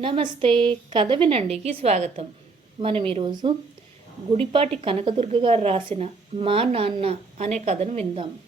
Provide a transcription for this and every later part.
నమస్తే కథ వినండికి స్వాగతం. మనం ఈరోజు గుడిపాటి కనకదుర్గ గారు రాసిన మా నాన్న అనే కథను విందాం.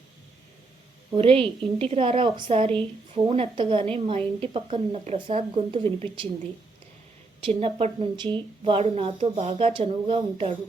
ఒరేయ్ ఇంటికి రారా ఒకసారి? ఫోన్ ఎత్తగానే మా ఇంటి పక్కనున్న ప్రసాద్ గొంతు వినిపించింది. చిన్నప్పటి నుంచి వాడు నాతో బాగా చనువుగా ఉంటాడు.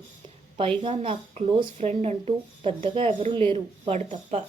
పైగా నా క్లోజ్ ఫ్రెండ్ అంటూ పెద్దగా ఎవరూ లేరు వాడు తప్ప.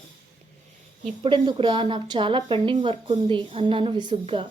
ఇప్పుడెందుకురా? నాకు చాలా పెండింగ్ వర్క్ ఉంది అన్నాను విసుగ్గా.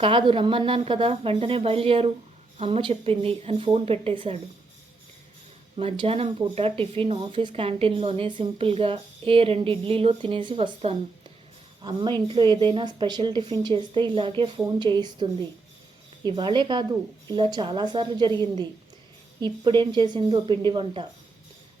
కాదు రమ్మన్నాను కదా వెంటనే బయలుదేరు అమ్మ చెప్పింది అని ఫోన్ పెట్టేశాడు. మధ్యాహ్నం పూట టిఫిన్ ఆఫీస్ క్యాంటీన్లోనే సింపుల్గా ఏ రెండు ఇడ్లీలో తినేసి వస్తాను. అమ్మ ఇంట్లో ఏదైనా స్పెషల్ టిఫిన్ చేస్తే ఇలాగే ఫోన్ చేయిస్తుంది. ఇవాళే కాదు ఇలా చాలాసార్లు జరిగింది. ఇప్పుడేం చేసిందో పిండి వంట.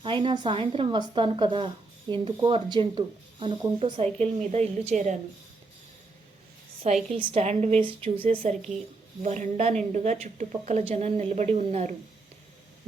అయినా సాయంత్రం వస్తాను కదా ఎందుకో అర్జెంటు అనుకుంటూ సైకిల్ మీద ఇల్లు చేరాను. సైకిల్ స్టాండ్ వేసి చూసేసరికి వరండా నిండుగా చుట్టుపక్కల జనం నిలబడి ఉన్నారు.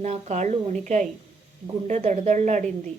నా కాళ్ళు వణికాయి. గుండె దడదళ్ళాడింది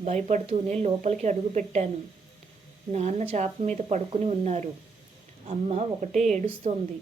భయపడుతూనే లోపలికి అడుగుపెట్టాను నాన్న చాప మీద పడుకుని ఉన్నారు. అమ్మ ఒకటే ఏడుస్తోంది.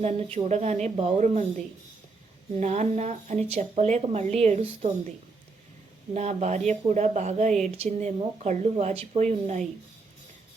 నన్ను చూడగానే బౌరమంది నాన్న అని చెప్పలేక మళ్ళీ ఏడుస్తోంది. నా భార్య కూడా బాగా ఏడ్చిందేమో కళ్ళు వాచిపోయి ఉన్నాయి.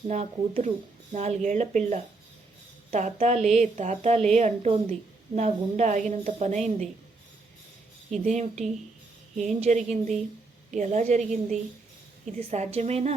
నా కూతురు నాలుగేళ్ళ పిల్ల. తాత లే తాత లే అంటోంది. నా గుండె ఆగినంత పనైంది. ఇదేమిటి? ఏం జరిగింది? ఎలా జరిగింది? ఇది సాధ్యమేనా?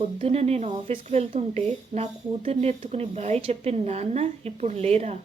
పొద్దున నేను ఆఫీస్కి వెళ్తుంటే నా కూతుర్ని ఎత్తుకుని బాయ్ చెప్పిన నాన్న ఇప్పుడు లేరా?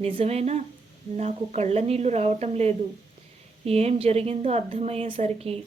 నిజమేనా? నాకు కళ్ళ నీళ్ళు రావటం లేదు. ఏం జరిగిందో అర్థమయ్యేసరికి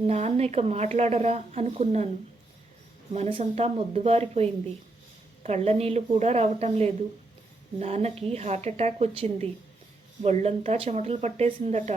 నాన్న ఇక మాట్లాడరా అనుకున్నాను. మనసంతా మొద్దుబారిపోయింది. కళ్ళ నీళ్ళు కూడా రావటం లేదు. నాన్నకి హార్ట్ అటాక్ వచ్చింది. ఒళ్ళంతా చెమటలు పట్టేసిందట.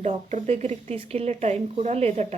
డాక్టర్ దగ్గరికి తీసుకెళ్ళే టైం కూడా లేదట.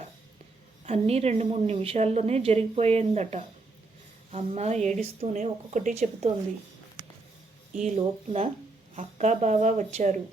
అన్నీ రెండు మూడు నిమిషాల్లోనే జరిగిపోయిందట. అమ్మ ఏడుస్తూనే ఒక్కొక్కటి చెబుతోంది. ఈ లోపున అక్క బావ వచ్చారు.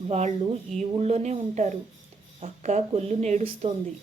వాళ్ళు ఈ ఊళ్ళోనే ఉంటారు. అక్క కొల్లు నేడుస్తోంది.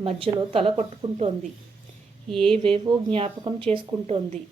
మధ్యలో తల కొట్టుకుంటోంది. ఏవేవో జ్ఞాపకం చేసుకుంటోంది.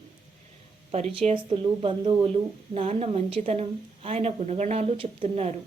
పరిచయస్తులు బంధువులు నాన్న మంచితనం ఆయన గుణగణాలు చెప్తున్నారు.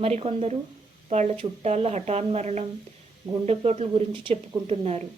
మరికొందరు వాళ్ళ చుట్టాల హఠాన్మరణం గుండెపోట్ల గురించి చెప్పుకుంటున్నారు.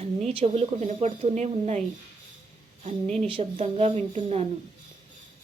అన్నీ చెవులకు వినపడుతూనే ఉన్నాయి. అన్నీ నిశ్శబ్దంగా వింటున్నాను.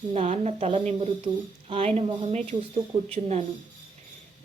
నాన్న తల నిమురుతూ ఆయన మొహమే చూస్తూ కూర్చున్నాను.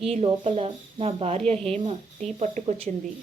ఈ లోపల నా భార్య హేమ టీ పట్టుకొచ్చింది.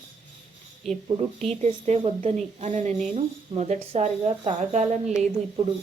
ఎప్పుడు టీ తెస్తే వద్దని అనని నేను మొదటిసారిగా తాగాలని లేదు ఇప్పుడు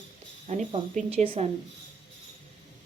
అని పంపించేశాను.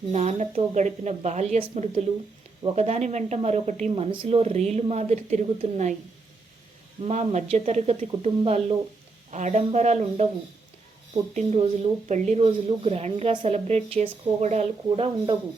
నాన్నతో గడిపిన బాల్య స్మృతులు ఒకదాని వెంట మరొకటి మనసులో రీలు మాదిరి తిరుగుతున్నాయి. మా మధ్యతరగతి కుటుంబాల్లో ఆడంబరాలు ఉండవు పుట్టినరోజులు పెళ్ళి రోజులు గ్రాండ్గా సెలబ్రేట్ చేసుకోవడాలు కూడా ఉండవు.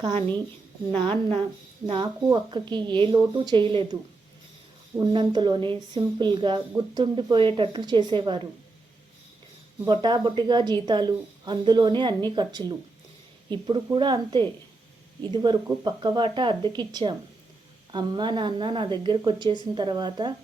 కానీ నాన్న నాకు అక్కకి ఏ లోటు చేయలేదు. ఉన్నంతలోనే సింపుల్గా గుర్తుండిపోయేటట్లు చేసేవారు. బొటాబొటిగా జీతాలు అందులోనే అన్ని ఖర్చులు. ఇప్పుడు కూడా అంతే. ఇదివరకు పక్కవాట అద్దెకిచ్చాం. అమ్మ నాన్న నా దగ్గరకు వచ్చేసిన తర్వాత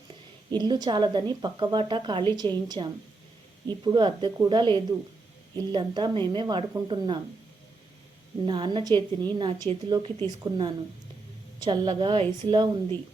ఇల్లు చాలదని పక్కవాట ఖాళీ చేయించాం. ఇప్పుడు అద్దె కూడా లేదు. ఇల్లంతా మేమే వాడుకుంటున్నాం. నాన్న చేతిని నా చేతిలోకి తీసుకున్నాను. చల్లగా ఐసులా ఉంది.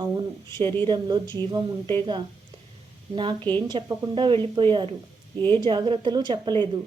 అవును శరీరంలో జీవం ఉంటేగా. నాకేం చెప్పకుండా వెళ్ళిపోయారు. ఏ జాగ్రత్తలు చెప్పలేదు.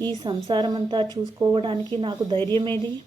ఈ సంసారమంతా చూసుకోవడానికి నాకు ధైర్యమేది?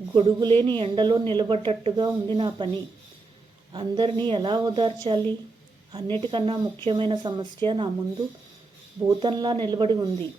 గొడుగులేని ఎండలో నిలబడ్డట్టుగా ఉంది నా పని. అందరినీ ఎలా ఓదార్చాలి? అన్నిటికన్నా ముఖ్యమైన సమస్య నా ముందు భూతంలా నిలబడి ఉంది.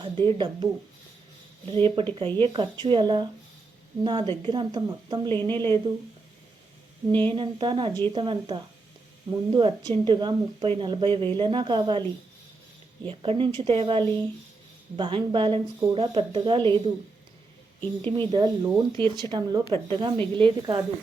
అదే డబ్బు. రేపటికయ్యే ఖర్చు ఎలా? నా దగ్గర అంత మొత్తం లేనే లేదు. నేనంతా నా జీతం ముందు అర్జెంటుగా ముప్పై నలభై వేలైనా కావాలి. ఎక్కడి నుంచి తేవాలి? బ్యాంక్ బ్యాలెన్స్ కూడా పెద్దగా లేదు. ఇంటి మీద లోన్ తీర్చడంలో పెద్దగా మిగిలేది కాదు.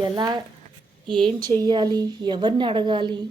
ఎలా ఏం చెయ్యాలి? ఎవరిని అడగాలి?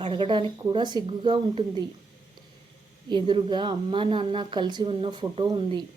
అడగడానికి కూడా సిగ్గుగా ఉంటుంది. ఎదురుగా అమ్మా నాన్న కలిసి ఉన్న ఫోటో ఉంది.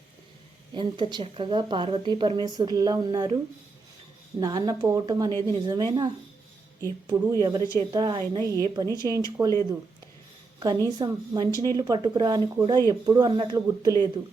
ఎంత చక్కగా పార్వతీ పరమేశ్వరులా ఉన్నారు. నాన్న పోవటం అనేది నిజమేనా? ఎప్పుడూ ఎవరి చేత ఆయన ఏ పని చేయించుకోలేదు. కనీసం మంచినీళ్ళు పట్టుకురా అని కూడా ఎప్పుడూ అన్నట్లు గుర్తులేదు.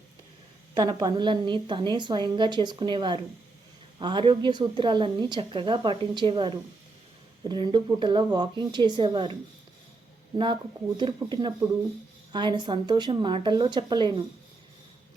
తన పనులన్నీ తనే స్వయంగా చేసుకునేవారు. ఆరోగ్య సూత్రాలన్నీ చక్కగా పాటించేవారు. రెండు పూటల వాకింగ్ చేసేవారు. నాకు కూతురు పుట్టినప్పుడు ఆయన సంతోషం మాటల్లో చెప్పలేను.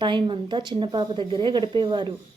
టైం అంతా చిన్నపాప దగ్గరే గడిపేవారు.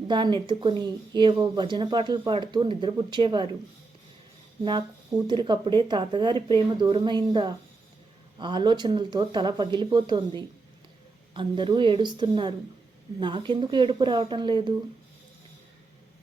దాన్ని ఎత్తుకొని ఏవో భజన పాటలు పాడుతూ నిద్రపుచ్చేవారు. నాకు కూతురికి అప్పుడే తాతగారి ప్రేమ దూరమైందా? ఆలోచనలతో తల పగిలిపోతోంది. అందరూ ఏడుస్తున్నారు. నాకెందుకు ఏడుపు రావటం లేదు?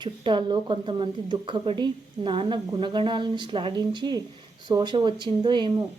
చుట్టాల్లో కొంతమంది దుఃఖపడి నాన్న గుణగణాలను శ్లాఘించి శోష వచ్చిందో ఏమో.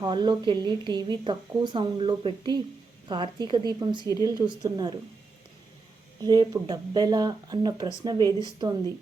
హాల్లోకి వెళ్ళి టీవీ తక్కువ సౌండ్లో పెట్టి కార్తీక దీపం సీరియల్ చూస్తున్నారు. రేపు డబ్బెలా అన్న ప్రశ్న వేధిస్తోంది.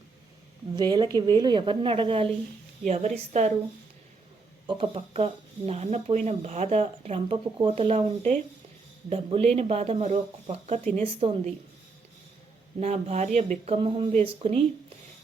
వేలకి వేలు ఎవరిని అడగాలి? ఎవరిస్తారు? ఒక పక్క నాన్నపోయిన బాధ రంపపు కోతలా ఉంటే డబ్బు లేని బాధ మరొక పక్క తినేస్తోంది. నా భార్య బిక్కమొహం వేసుకుని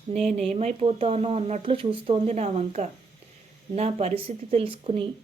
నేనేమైపోతానో అన్నట్లు చూస్తోంది నా వంక. నా పరిస్థితి తెలుసుకుని.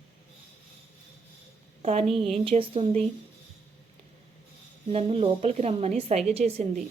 కానీ ఏం చేస్తుంది? నన్ను లోపలికి రమ్మని సైగ చేసింది.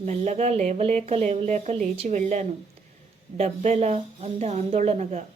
మెల్లగా లేవలేక లేవలేక లేచి వెళ్ళాను. డబ్బెలా? అంది ఆందోళనగా.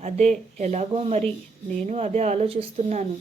అదే ఎలాగో మరి నేను అదే ఆలోచిస్తున్నాను.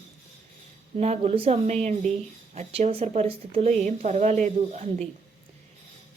నా గొలుసు అమ్మేయండి అత్యవసర పరిస్థితుల్లో ఏం పర్వాలేదు అంది.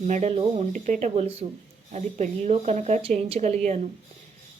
మెడలో ఒంటిపేట గొలుసు. అది పెళ్ళిలో కనుక చేయించగలిగాను.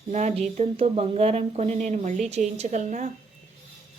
నా జీతంతో బంగారం కొని నేను మళ్ళీ చేయించగలనా?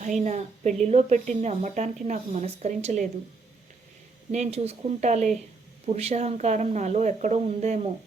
అయినా పెళ్ళిలో పెట్టింది అమ్మటానికి నాకు మనస్కరించలేదు. నేను చూసుకుంటాలే పురుషాహంకారం నాలో ఎక్కడో ఉందేమో.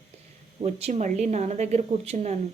వచ్చి మళ్ళీ నాన్న దగ్గర కూర్చున్నాను.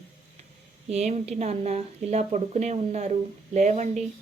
ఏమిటి నాన్న ఇలా పడుకునే ఉన్నారు? లేవండి.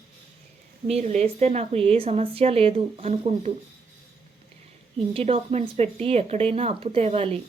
మీరు లేస్తే నాకు ఏ సమస్య లేదు అనుకుంటూ. ఇంటి డాక్యుమెంట్స్ పెట్టి ఎక్కడైనా అప్పు తేవాలి.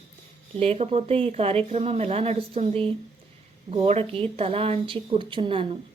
లేకపోతే ఈ కార్యక్రమం ఎలా నడుస్తుంది? గోడకి తల అంచి కూర్చున్నాను.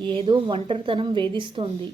ఏదో ఒంటరితనం వేధిస్తోంది.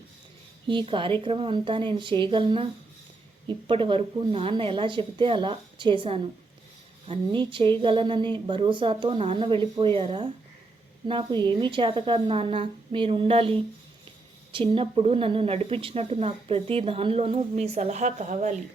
ఈ కార్యక్రమం అంతా నేను చేయగలనా? ఇప్పటి వరకు నాన్న ఎలా చెబితే అలా చేశాను. అన్నీ చేయగలనని భరోసాతో నాన్న వెళ్ళిపోయారా? నాకు ఏమీ చేత కాదు నాన్న మీరు ఉండాలి చిన్నప్పుడు నన్ను నడిపించినట్టు నాకు ప్రతి దానిలోనూ మీ సలహా కావాలి.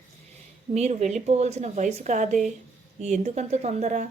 మీరు వెళ్ళిపోవలసిన వయసు కాదే. ఎందుకంత తొందర?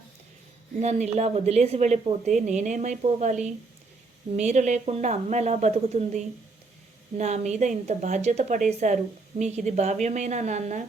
నన్ను ఇలా వదిలేసి వెళ్ళిపోతే నేనేమైపోవాలి? మీరు లేకుండా అమ్మ ఎలా బతుకుతుంది? నా మీద ఇంత బాధ్యత పడేశారు. మీకు ఇది భావ్యమేనా నాన్న?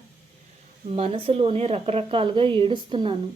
మనసులోనే రకరకాలుగా ఏడుస్తున్నాను.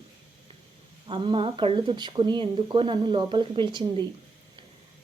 అమ్మ కళ్ళు తుడుచుకుని ఎందుకో నన్ను లోపలికి పిలిచింది.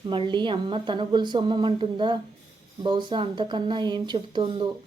మళ్ళీ అమ్మ తన గొలుసు అమ్మమంటుందా? బహుశా అంతకన్నా ఏం చెబుతోందో.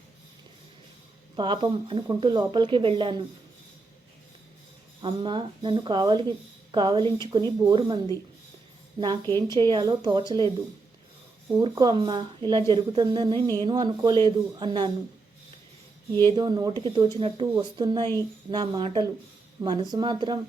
పాపం అనుకుంటూ లోపలికి వెళ్ళాను. అమ్మ నన్ను కావలి కావలించుకుని బోరుమంది. నాకేం చేయాలో తోచలేదు. ఊరుకో అమ్మ ఇలా జరుగుతుందని నేను అనుకోలేదు అన్నాను. ఏదో నోటికి తోచినట్టు వస్తున్నాయి నా మాటలు. మనసు మాత్రం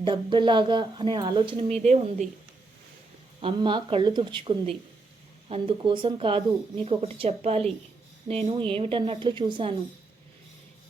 డబ్బెలాగా అనే ఆలోచన మీదే ఉంది. అమ్మ కళ్ళు తుడుచుకుంది. అందుకోసం కాదు నీకొకటి చెప్పాలి. నేను ఏమిటన్నట్లు చూశాను.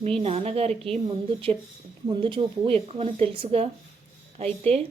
మీ నాన్నగారికి ముందు చెప్ ముందు చూపు ఎక్కువని తెలుసుగా? అయితే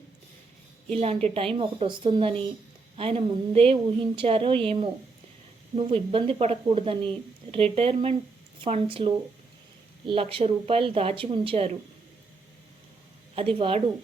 ఇలాంటి టైం ఒకటి వస్తుందని ఆయన ముందే ఊహించారో ఏమో. నువ్వు ఇబ్బంది పడకూడదని రిటైర్మెంట్ ఫండ్స్లో లక్ష రూపాయలు దాచి ఉంచారు. అది వాడు.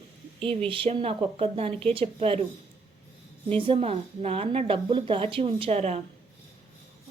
ఈ విషయం నాకు ఒక్కదానికే చెప్పారు. నిజమా? నాన్న డబ్బులు దాచి ఉంచారా?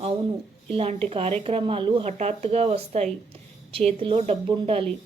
అవును. ఇలాంటి కార్యక్రమాలు హఠాత్తుగా వస్తాయి. చేతిలో డబ్బుండాలి.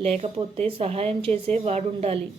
లేకపోతే సహాయం చేసే వాడుండాలి.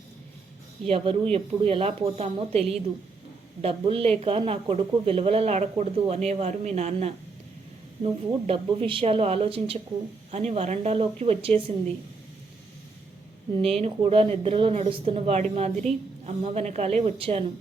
ఎవరు ఎప్పుడు ఎలా పోతామో తెలీదు. డబ్బులు లేక నా కొడుకు విలువలలాడకూడదు అనేవారు మీ నాన్న. నువ్వు డబ్బు విషయాలు ఆలోచించకు అని వరండాలోకి వచ్చేసింది. నేను కూడా నిద్రలో నడుస్తున్న వాడి మాదిరి అమ్మ వెనకాలే వచ్చాను.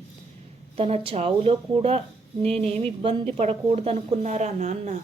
తన చావులో కూడా నేనేమి ఇబ్బంది పడకూడదనుకున్నారా నాన్న?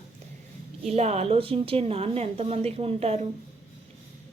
ఇలా ఆలోచించే నాన్న ఎంతమందికి ఉంటారు?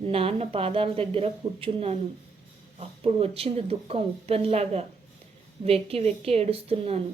నాన్న పాదాల దగ్గర కూర్చున్నాను. అప్పుడు వచ్చింది దుఃఖం ఉప్పెన్లాగా. వెక్కి వెక్కి ఏడుస్తున్నాను.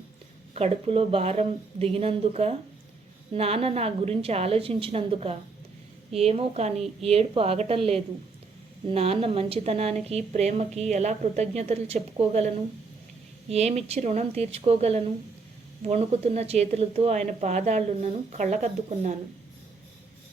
కడుపులో భారం దిగినందుక? నాన్న నా గురించి ఆలోచించినందుక? ఏమో కానీ ఏడుపు ఆగటం లేదు. నాన్న మంచితనానికి ప్రేమకి ఎలా కృతజ్ఞతలు చెప్పుకోగలను? ఏమిచ్చి రుణం తీర్చుకోగలను? వణుకుతున్న చేతులతో ఆయన పాదాళ్ళున్నను కళ్ళకద్దుకున్నాను.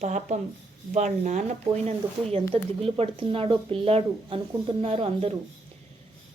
పాపం వాళ్ళ నాన్న పోయినందుకు ఎంత దిగులు పడుతున్నాడో పిల్లాడు అనుకుంటున్నారు అందరూ.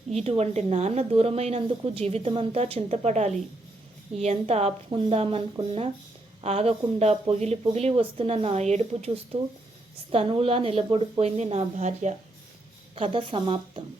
ఇటువంటి నాన్న దూరమైనందుకు జీవితమంతా చింతపడాలి. ఎంత ఆపుకుందామనుకున్నా ఆగకుండా పొగిలి పొగిలి వస్తున్న నా ఏడుపు చూస్తూ స్తనువులా నిలబడిపోయింది నా భార్య. కథ సమాప్తం.